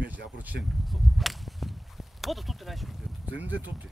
メージでアプローチしてんの？まだ取ってないでしょ。全然取ってる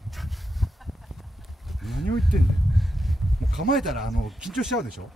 何を言ってんだよ。もう構えたらあの緊張しちゃうでしょ？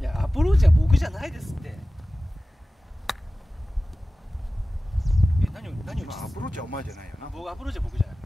いやアプローチは僕じゃないですって。え何を何をまあアプローチはお前じゃないよな。僕アプローチは僕じゃない。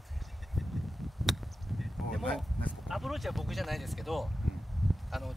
でもアプローチは僕じゃないですけど、あの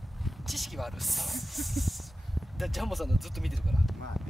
知識はあるっす。だジャンボさんのずっと見てるから。まあね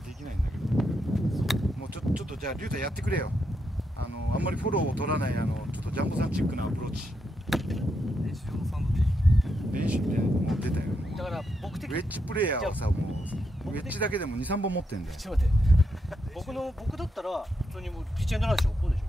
それはできないんだけど。もうちょちょっとじゃあ龍太やってくれよ。あのあんまりフォローを取らないあのちょっとジャンボさんチックなアプローチ。練習のサンドで練習でもう出たよ。だから僕的ウェッジプレーヤーはさもうウェッジだけでも23本持ってんだよ。ちょっと待って。僕の僕だったら普通にもうピッチエンドランでしょこうでしょ。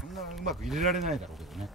そんなうまく入れられないだろうけどね。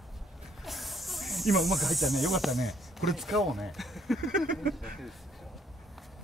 今うまく入ったね。よかったね。これ使おうね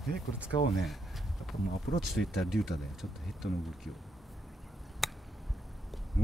えこれ使おうね。やっぱもうアプローチといったら龍太だよちょっとヘッドの動きを。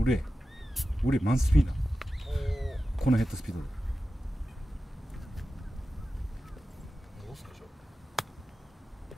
俺俺マンスピーなのこのヘッドスピードで。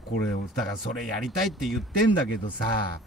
これをだからそれやりたいって言ってんだけどさ。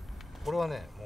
これはねも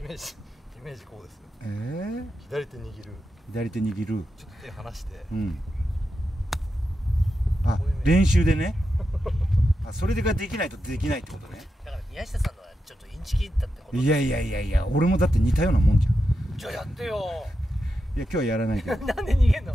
うイメージイメージこうですえー、左手握る。左手握る。ちょっと手離して。うん。あ練習でね あそれができないとできないってことね。だから宮下さんのはちょっとインチキだってこといやいやいやいや俺もだって似たようなもんじゃん。じゃあやってよ。いや今日はやらないけど。なんで逃げんの？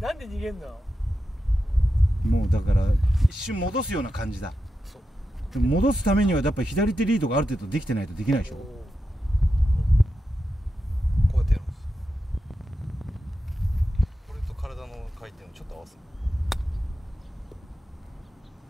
なんで逃げんの？もうだから一瞬戻すような感じだ。そう。でも戻すためにはやっぱり左手リードがある程度できてないとできないでしょこうやってやるんですこれと体の回転をちょっと合わせる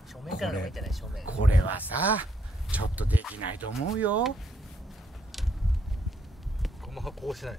正面からの方がいいんじゃない正面。これはさちょっとできないと思うよ、このままこうしない。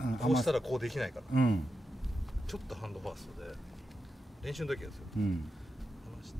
うん、こうしたらこうできないから。うん。ちょっとハンドファーストで練習の時はですようん。離して。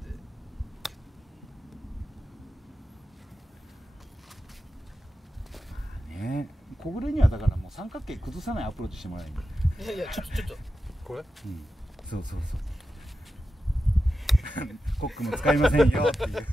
ね小暮にはだからもう三角形崩さないアプローチしてもらえばいいやいやちょっとちょっと。これ？うん。そうそうそう コックも使いませんよ。っていう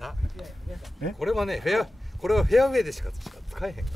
あいや皆さんこれはねフェアこれはフェアウェイでしか使えへんから。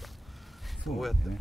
そうこうやって。ね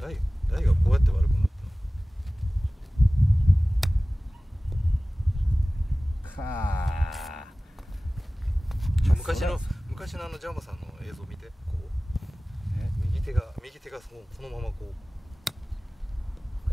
ライライがこうやって悪くなったはあ昔の昔のあのジャンボさんの映像見てこう。ね右手が右手がそのそのままこう。こ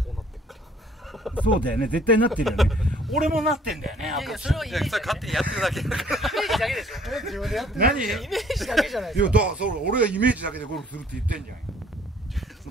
うなってっから。そうだよね。絶対なってるよね。俺もなってんだよねいやいやアプローチそれはイメージだけ。それ勝手にやってるだけだから。イメージだけでしょ。自分でやって何？イメージだけじゃないいですか。やだからそう俺がイメージだけでゴルフするって言ってんじゃん。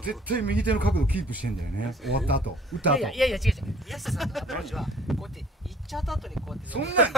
絶対右手の角度キープしてんだよね。終わった後。打った後いやいやいや違う違う。宮下さんのアプローチはこうやって行っちゃった後にこうやって。そんなんそんな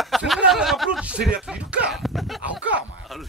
アプローチしてるやついるか。アホかお前。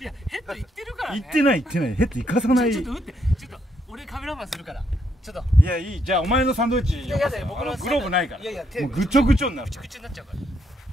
いやヘッド行ってるからね。言ってない言ってない。ヘッド行かさない。ちょちょっと打って。ちょっと俺カメラマンするからちょっと。いやいい。じゃあお前のサンドイッチいやいやだよ僕のあグローブないから。いやいや手もうぐちょぐちょになる。ぐちゅぐちゅになっちゃうから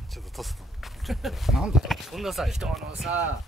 ちょっとトスとなんだよ。そんなさ人のさ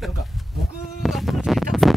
なんか僕アプローチ下手くそで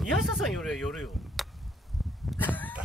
宮下さんよりは寄るよ。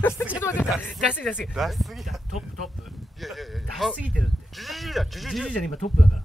ちょっと待って出しすぎ出しすぎ。出しすぎだトップトップ。いやいやいや出しすぎてるって。ジュジュジュじゃんジュジュジュジュじゃん今トップだから。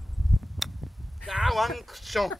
あーワンクッション。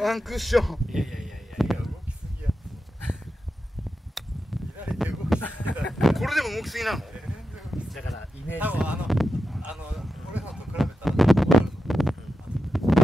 ワンクッション。いやいや動きすぎや左手動きすぎだこれでも動きすぎなの？だからイメージ。多分あのあのこれのと比べたら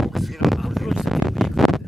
動きすぎなのアプローチ先もいいくるんだよ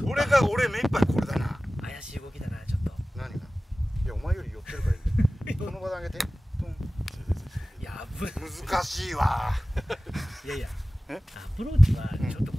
な。俺が俺目いっぱいこれだな。怪しい動きだなちょっと。何が？いやお前より寄ってるからいい。この場で。上げていや危ない難しいわ。いやいや。え？アプローチはちょっと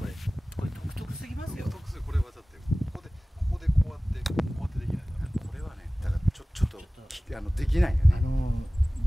あのできないよね。の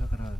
だから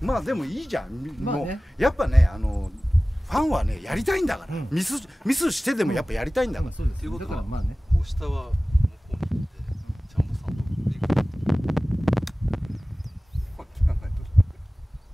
まあでもいいじゃん、みまあね。もうやっぱねあのファンはねやりたいんだから、うん。ミスミスしてでもやっぱやりたいんだから、そうでっていうことはまあね。下は向こうに行ってジャンボさんとこうやって考えてる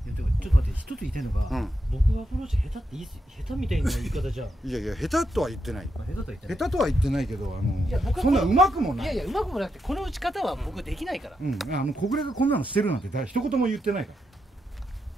いやでもちょっと待って一つ言いたいのが、うん僕はアプローチ下手って言い下手みたいな言い方じゃん。いやいや下手とは言ってない。あ下手とは言ってない。下手とは言ってないけどあのいや僕はそんなうまくもない。いやいやうまくもなくてこの打ち方は僕できないから、うん、あの小暮がこんなのしてるなんてだ一言も言ってないか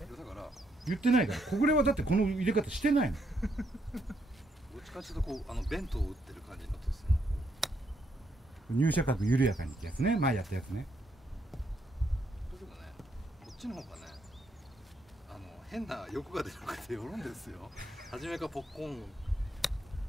ら。だから言ってないから。小暮はだってこの入れ方してないの。どっちかっていうとこうあの弁当を打ってる感じのトス入射角緩やかにってやつね。前やったやつね。だけどね。こっちの方がね変な欲が出なくてよるんですよ。初めからポッコーン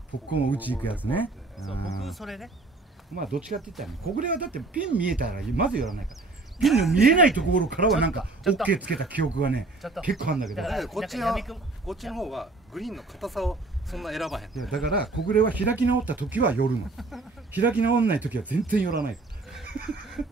ポッコンを打ち行くやつね。そううん。僕それね。まあどっちかって言ったらね小暮はだってピン見えたらまず寄らない。からピンの見えないところからはなんか OK つけた記憶がね結構あるんだけど。こっちはこっちの方はグリーンの硬さをそんな選ばへん。いやだから小暮は開き直った時は寄るの。開き直んない時は全然寄らない。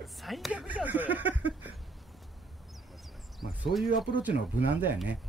最悪じゃんそれ まあそういうアプローチの無難だよね。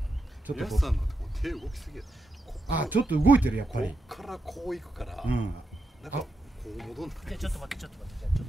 ちょっとこう。宮下さんのってこう手動きすぎるここ。あちょっと動いてるやっぱこりっからこう行くから、うん。なんかこう戻んない。ちょっと待ってちょっと待ってじゃあちょっ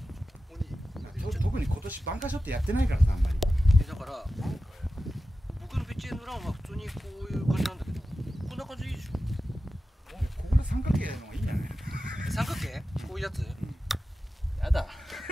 ここ特に今年バンカーショットやってないからさあんまりとだから僕のピッチエンドランは普通にこういう感じなんだけどこんな感じでいいでしょ？ここで三角形の方がいいんじゃない三角形？こういうやつ、やだ。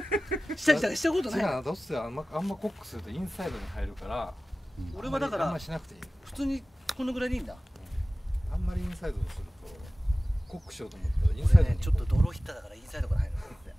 したしたしたことない。違うどうせあんまあんまコックするとインサイドに入るから俺はだからあんまりしなくていい。普通にこのぐらいでいいんだ。あんまりインサイドをするとコックしようと思ったらインサイドねちょっと泥ヒッターだからインサイドから入るのって。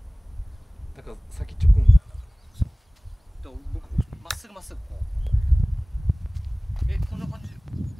だから先直んだよでも僕まっすぐまっすぐこう。えこんな感じ。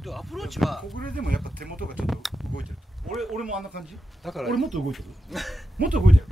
でアプローチは小暮でもやっぱ手元がちょっと動いてる俺俺もあんな感じ。だから俺もっと動いてる。もっと動いてる。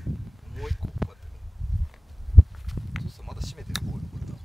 もう一個こうやってそうするとまだ締めてる方よこれが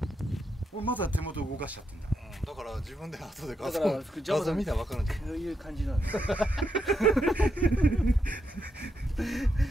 俺まずは手元動かしちゃってんだ。うんだから自分で後で画像だからジャムさん画像見たら分かるんじゃん。こういう感じなんだ。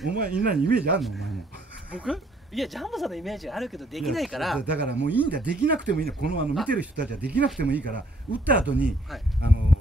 お前みんなにイメージあんの？お前も僕？いやジャンボさんのイメージあるけどできないから。やだからもういいんだできなくてもいいんだこのあの見てる人たちはできなくてもいいから。打った後にはい。あの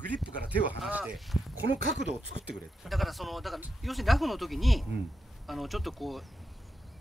グリップから手を離してこの角度を作ってくれ。だからそのだから要するにラフの時にうん。あのちょっとこ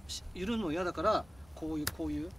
うし緩むの嫌だからこういうこういう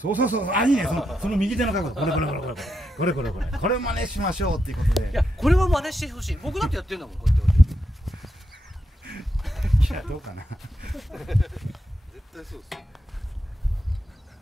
そうそうそうあいいね。そのその右手の角度。これこれこれこれ。これこれこれ。これ真似しましょうっていうことで。いやこれは真似してほしい。僕だってやってんだもんこうやって。こうやっていやどうかな。絶対そうですよね。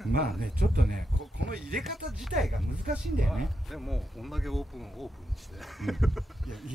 まあねちょっとねここの入れ方自体が難しいんだよね。でももうこんだけオープンオープンにして。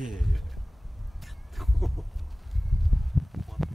いやい やいやいやこうこう。やって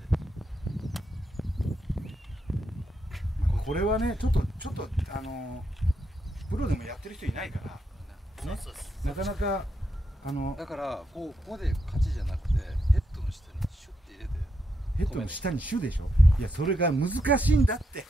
まあこれはねちょっとちょっとあのプロでもやってる人いないから。ねそうそう。なかなかあのだからこうここで勝ちじゃなくてヘッドの下にシュッて入れて。ヘッドの下にシュでしょ？いやそれが難しいんだって。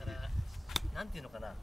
だからなんていうのかな。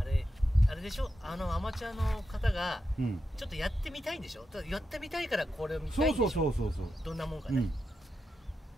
あれあれでしょ？あのアマチュアの方がうん。ちょっとやってみたいんでしょ？だからやってみたいからこれを見たそそういうんでしょ？そうそうそう。どんなもんかね、うん。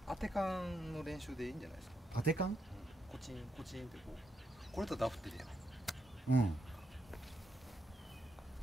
当て感の練習でいいんじゃないですか？当て感？コチンコチンってこう。これとダフってるやん。うん。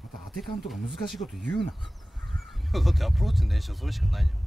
また当て感とか難しいこと言うな。だってアプローチの練習はそれしかないじゃん。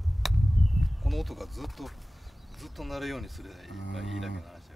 この音がずっとずっと鳴るようにすればいいだけの話だ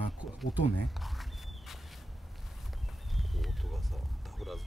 よ。あこ音ね。音がさダフらず。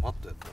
マットやったら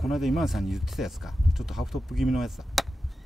この間今田さんに言ってたやつか。ちょっとハーフトップ気味のやつだ。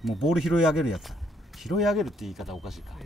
もうボール拾い上げるやつだ拾い上げるって言い方おかしいか。え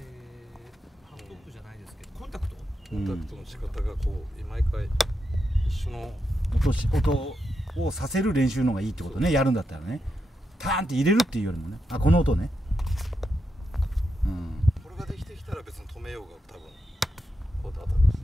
ハーフトップじゃないですけどコンタクト？コンタクトの仕方がこう毎回一緒の音し音をさせる練習の方がいいってことね。やるんだったらね。ターンって入れるっていうよりもね。あこの音ね。うん。これができてきたら別に止めようが多分こうやって当たるんです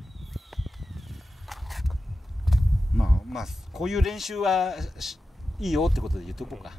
まあまあこういう練習はしいいよってことで言っとこうか、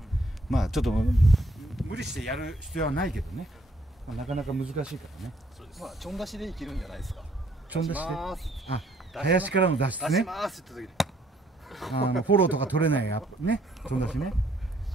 まあちょっと無理してやる必要はないけどね、まあなかなか難しいからね。そうです。まあちょん出しで生きるんじゃないですか。ちょん出しで？あ林からの脱出ね。出しますって時に。あのフォローとか取れないやね。ちょん出しね、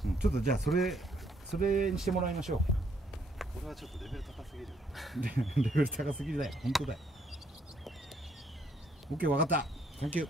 うん、ちょっとじゃあそれそれにしてもらいましょこれはちょっとレベル高すぎる レベル高すぎるだよ。本当だよ。OK 分かった。サンキュー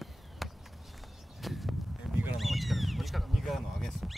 右からのこっちからこっちから右側のアゲンストこ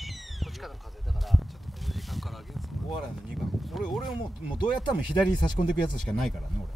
っちからの風だからちょっとこの時間から上げるんですお笑いの2番俺俺はもうどうやったらも左に差し込んでいくやつしかないからね俺は。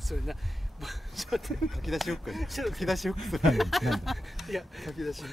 それな。ジ書き出しフック。に ちょっと。書き出しフックする。なんだ。なんだいや。書き出し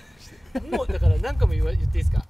もうだから何回も言わ言っていいですか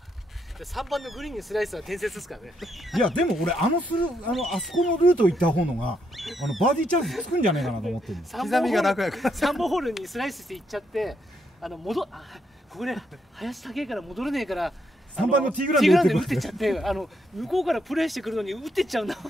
？3番のグリーンにスライスは伝説ですからね。いやでも俺あのするあのあそこのルート行った方のがあのバーディーチャンスつくんじゃないかなと思ってる刻みが楽やから。3本ホールにスライスしていっちゃってあの戻あここで林高いから戻れねえから3番のティーグラウンで打っててっちゃってあの向こうからプレーしてくるのに打ってっちゃうんだ。か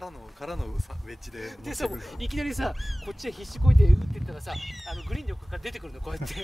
らのからのさウェッジででさいきなりさこっちは必死こいて打ってったらさあのグリーンの横から出てくるのこうやって。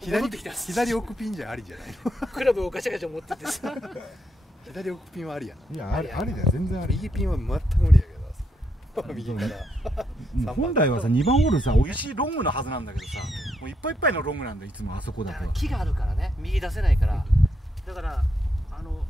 戻左ってきた。左奥ピンじゃありじゃないの？クラブをガチャガチャ持ってってさ。左奥ピンはありやな。いやありありだよ。全然あり。右ピンは全く無理やけど 右から。本来はさ2番ホールさ美味しいロングのはずなんだけどさもういっぱいいっぱいのロングなんだよいつもあそこだとだから木があるからね右出せないから。だからあの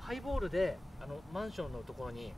ハイボールであのマンションのところに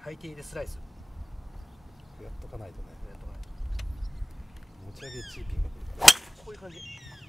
ハイティーでスライス。やっとかないとね。やっとかない持ち上げチーピンが来るから。こういう感じ。い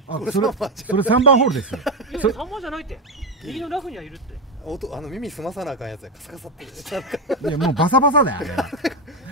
あそれそれ3番ホールですよ。やそ3番じゃないって。右のラフにはいるって。音あの耳澄まさなあかんやつやカサカサっていやもうバサバサだよあれ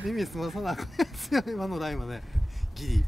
耳澄まさなあかんやつや今のラインはねギリ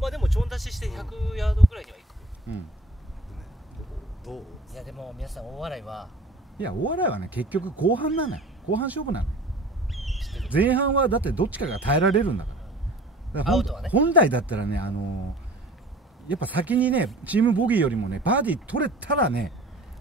まあでもちょん出しして100ヤードぐらいにはいく。うん。どう？いやでも皆さん大笑いは。いやお笑いはね結局後半なのよ。後半勝負なのよ。前半はだってどっちかが耐えられるんだから。だからアウトはね。本来だったらねあのーやっぱ先にねチームボギーよりもねバーディー取れたらね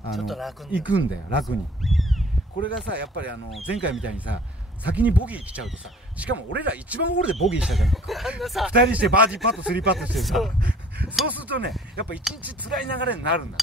あちょのっと楽に。なる行くんだよ楽に。これがさやっぱりあの前回みたいにさ先にボギー来ちゃうとさしかも俺ら一番ホールでボギーしたじゃん。あんなさ。2人してバーディーパット3パットしてさ。そう。そうするとねやっぱ一日辛い流れになるんだ。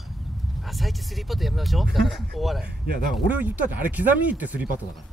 朝一スリーポットやめましょう。だから大笑い。いやだから俺は言ったってあれ刻みって3パットだから。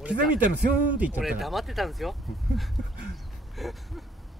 俺 刻みってのスヨーンっていっちゃったから。俺黙ってたんですよ。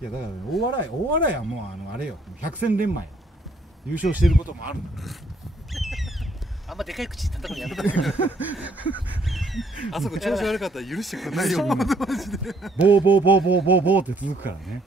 いやだから大笑い大笑いはもうあのあれよ。百戦錬磨よ優勝してることもあるんだあんまでかい口叩くのやめてあそこ調子悪かったら許してくんないよ。ボー ボーボーボーボーボーって続くからね。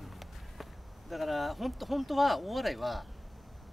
だから本当本当は大洗は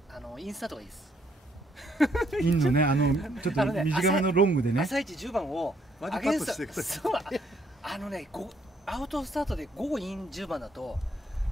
あのインスタとかいいです。インのねあのちょっと短めのロングでね。朝一10番をバーディーパットしてください。そうああのねごアウトスタートで午後イン10番だと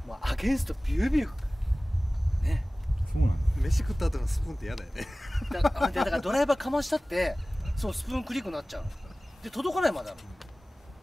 もうアゲンストビュービュー。ね。そうなんだ飯食った後のスプーンって嫌だよね。だ だからドライバーかましたってそうスプーンクリックになっちゃうで届かないまである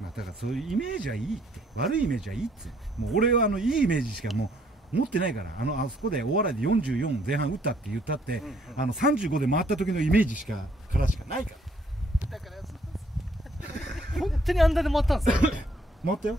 まあだからそういうイメージはいいって。悪いイメージはいいってもう俺はあのいいイメージしかもう持ってないから。あのあそこで大笑いで44前半打ったって言ったって、うんうん。あの35で回った時のイメージしかからしかないから。だから本当にあんだで回ったんですよ。回ったよ。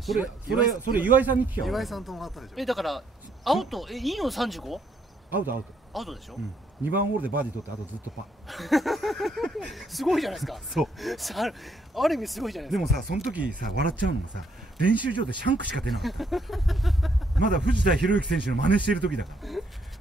それそ岩井れそれ岩井さんに聞けよ岩井さんともあったでしょ。えだからアウトえインを 35? アウトアウト、アウトでしょ、うん、2番ホールでバーディー取ってあとずっとパー。すごいじゃないですか。そう。さある意味すごいじゃないでですもさその時さ笑っちゃうのがさ練習場でシャンクしか出なかった。まだ藤田博之選手の真似してる時だから。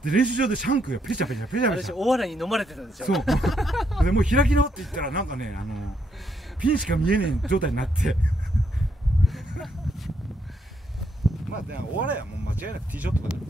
で練習場でシャンクがペチャペチャペチャペチャ。しょ大洗に飲まれてたんですよ。そう。でもう開き直って言ったらなんかねあのピンしか見えねえ状態になって。まあでもお笑いはもう間違いなくティーショットだから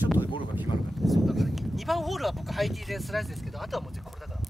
ショットでゴールが決まるから。そうだから2番ホールは僕ハイティーでスライスですけどあとはもうこれだか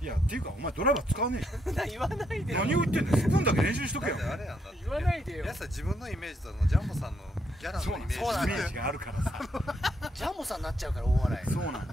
いやっていうかお前ドライバー使わねえら 言わないでよ。何を言ってんだよスプーンだけ練習しとけよ。あれやんだって言わないでよ。皆さん自分のイメージとあのジャンボさんのギャラそうのイメージ。そうイメージがあるからさ。ジャンボさんになっちゃうから大笑い。そう。なんだよ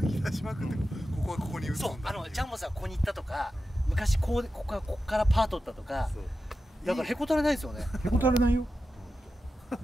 吹き出しまくってここはここに打つんだそうあのジャンボさんここに行ったとか昔こうでここからここからパー取ったとか。だからへこたれないですよね。へこたれないよ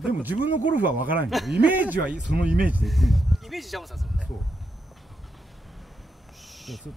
でも自分のゴルフは分からんけどイメージはそのイメージでいくんだ。イメージジャンボさんですもんね。そう。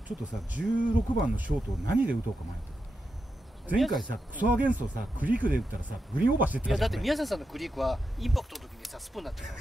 ちょっとさ16番のショートを何で打とうか迷ってる？前回さクソアゲンストさクリークで打ったらさグリーンオーバーしてったい？やだって宮宮下さんのクリークはインパクトの時にさスプーンになっちゃうか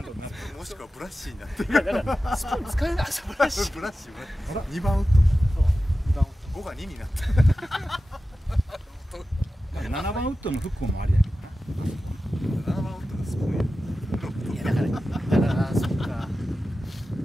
13度になってもしくはブラッシーになってらいやだからスプーン使えない。ブラッシー。ブラッシーブラッシー2番ウッそう二番ド5が2になった。7番ウッドのフックもありだけ7番ウッドがスプーンやいやだからだからそっか。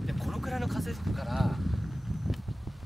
でもこのくらいの風吹くから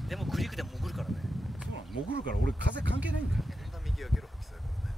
でもクリークで潜るからね。どそうなの。潜るから俺風関係ないんだよ、こんな右分けろ吹きそうやからね。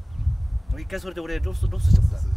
俺一回それで俺ロストロストしちゃった数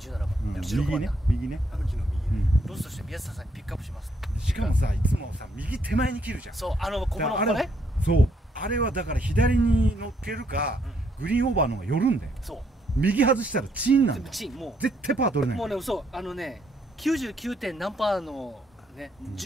字は17番、うん、16右ね。右ね、あの木のう右ね。ん、ロストして宮下さんにピックアップします。しかもさいつもさ右手前に切るじゃん。そうあのここのここね。そう。ああれはだから左に乗っけるか、グリーンオーバーの方が寄るんだよ。そう右外したらチンなんだ。よチンも絶対パー取れない。うもうねそうあのね 99. 点何パーのね、うん。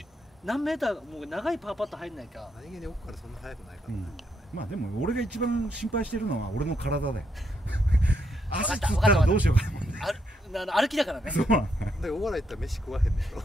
何メーターもう長いパーパット入んないか。何気に奥からそんな速くないから。ね、まあでも俺が一番心配してるのは俺の体だよ。足つったたらどうしようかあるあの歩きだからね。なそうなんだだから大原行ったら飯食わへんねんやろ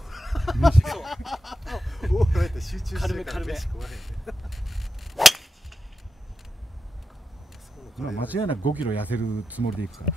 そう。大原行って集中してるから軽め軽め。飯食わへんねんまあ間違いなく5キロ痩せるつもりでいくから。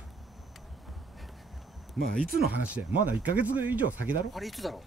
まあいつの話だよ。まだ1か月以上先だろ、あれいつだろ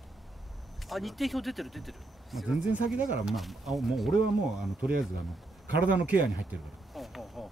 う？あ日程表出てる出てる。まあ、全然先だからまああもう俺はもうあのとりあえずあの体のケアに入ってるから。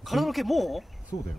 体の毛もそうだよ。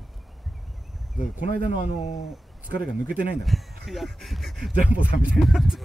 だからこの間のあの疲れが抜けてないんだから。ういや。ジャンボさんみたいにな。って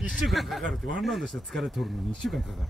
1週間かかるって。ワンラウンドして疲れ取るのに1週間かかる。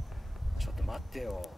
ちょっと待ってよ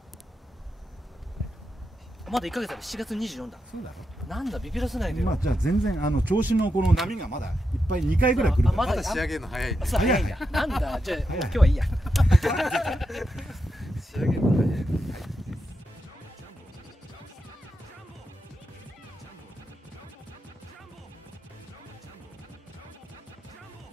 まだ1か月ある7月24だ。そうだろ。なんだビビらせないでよ、まあ、じゃあ全然あの調子のこの波がまだいっぱい2回ぐらい来るからまだ仕上げるの早いんだ早いんだなんだじゃあ今日はいいや。